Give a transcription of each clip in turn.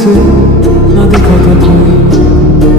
से ना देखा था कोई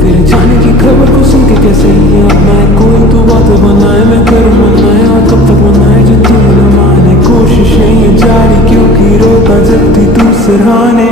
फिर जाने की खबर को सुन के कैसे याद मैं कोई तो बात बनाए, मैं कर मनाए। और कब तक मनाए, जो तू न माने। कोशिशें ये जारी, क्योंकि रोका जब थी तू सराहने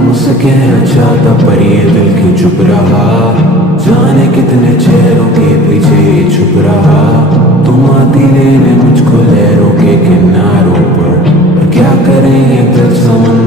मुझसे कहना चाहता, पर ये दिल क्यों चुप रहा? जाने कितने चेहरों के पीछे ये छुप रहा? तुम आती लेने मुझको लहरों के किनारों पर। क्या करें ये दिल समझ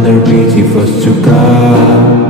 बीच ही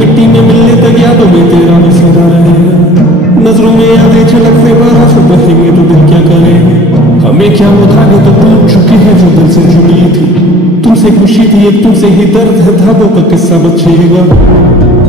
मिट्टी में मिलने तक यादों में तेरा भी सदा रहेगा नज़रों में यादें झलकते बारह से बहेंगे तो दिल क्या करे? हमें क्या धागे तो टूट चुके हैं जो दिल से जुड़ी थी? तुमसे खुशी थी, एक तुमसे ही दर्द है धागों का किस्सा बचेगा।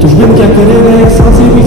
दुश्मन क्या करेगा एक साँसें भी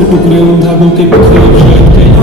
से टुकड़े उन धागों के बिखरे अब शायद कहीं